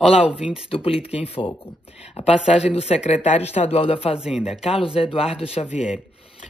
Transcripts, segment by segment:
Olá, ouvintes do Política em Foco. A passagem do secretário estadual da Fazenda, Carlos Eduardo Xavier,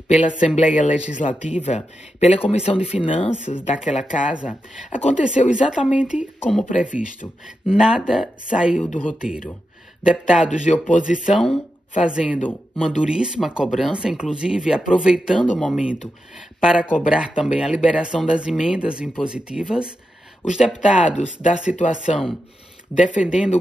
pela Assembleia Legislativa, pela Comissão de Finanças daquela casa, aconteceu exatamente como previsto. Nada saiu do roteiro. Deputados de oposição fazendo uma duríssima cobrança, inclusive aproveitando o momento para cobrar também a liberação das emendas impositivas. Os deputados da situação defendendo o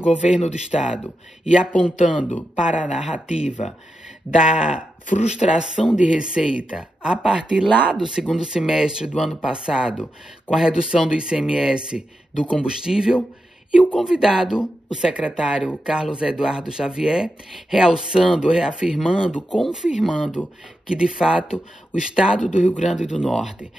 governo do Estado e apontando para a narrativa da frustração de receita a partir lá do segundo semestre do ano passado, com a redução do ICMS do combustível, e o convidado, o secretário Carlos Eduardo Xavier, realçando, reafirmando, confirmando que, de fato, o Estado do Rio Grande do Norte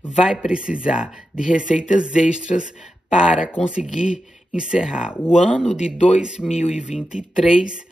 vai precisar de receitas extras para conseguir encerrar o ano de 2023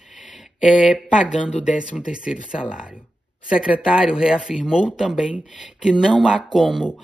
é, pagando o 13º salário. O secretário reafirmou também que não há como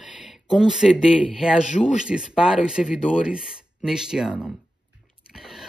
conceder reajustes para os servidores neste ano.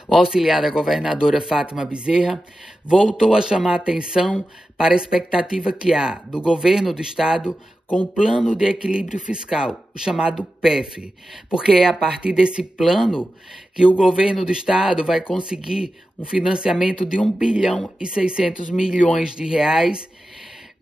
O auxiliar da governadora Fátima Bezerra voltou a chamar atenção para a expectativa que há do governo do estado com o Plano de Equilíbrio Fiscal, o chamado PEF, porque é a partir desse plano que o governo do estado vai conseguir um financiamento de 1 bilhão e 600 milhões de reais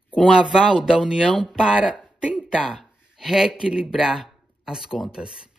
com aval da União para tentar reequilibrar as contas.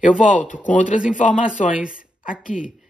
Eu volto com outras informações aqui